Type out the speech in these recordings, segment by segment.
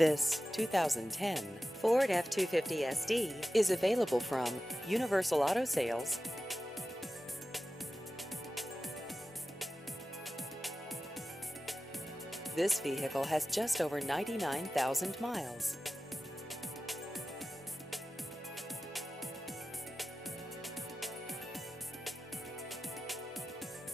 This 2010 Ford F-250 SD is available from Universal Auto Sales. This vehicle has just over 99,000 miles.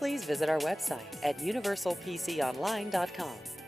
Please visit our website at universalpconline.com.